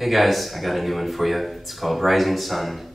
Hey guys, I got a new one for you. It's called Rising Sun,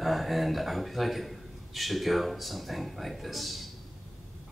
uh, and I hope you like it. It should go something like this.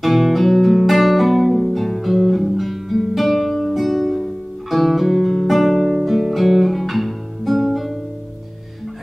I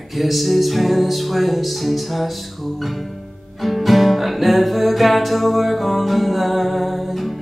guess it's been this way since high school. I never got to work on the line.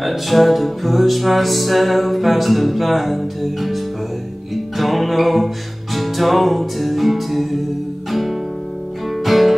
I tried to push myself past the blinders, know what you don't till you do.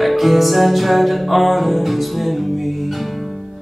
I guess I tried to honor his memory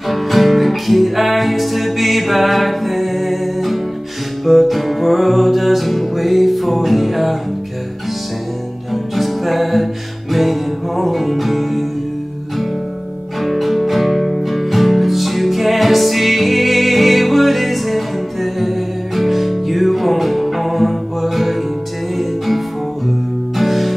The kid I used to be back then. But the world doesn't wait for the outcasts And I'm just glad I made it home to you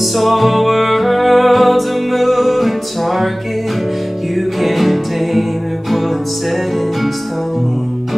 This whole world's a moving target. You can't tame it once set in stone.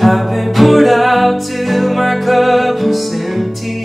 I've been poured out till my cup was empty.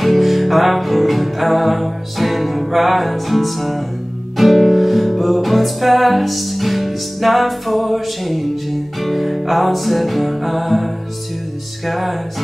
I put hours in the rising sun. But what's past is not for changing. I'll set my eyes to the skies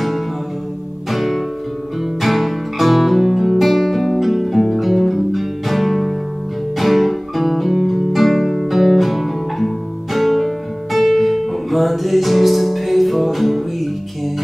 Mondays used to pay for the weekend.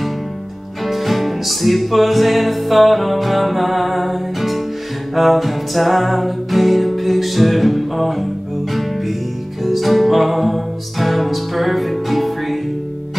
And sleep wasn't a thought on my mind. I'll have time to paint a picture tomorrow Because tomorrow's time was perfectly free.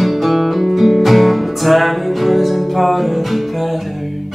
The timing wasn't part of the pattern.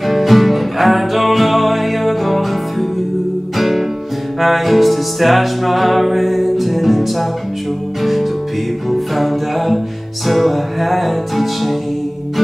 And I don't know what you're going through. I used to stash my rent in the top drawer people found out, so I had to change.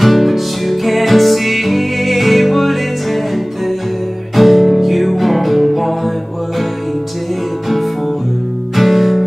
But you can't see what isn't there, and you won't want what you did before.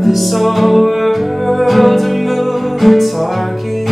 This whole world's a moving target,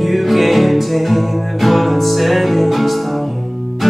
you can't tame once set in stone.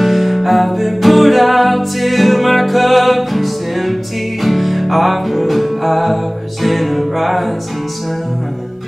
I've been put out till my cup is empty. Put hours in a rising sun.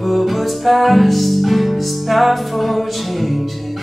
But what's past is not for changing.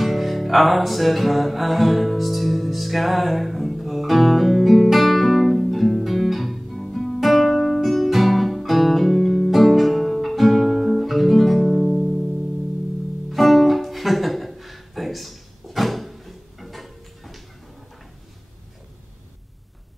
I'll set my eyes to the sky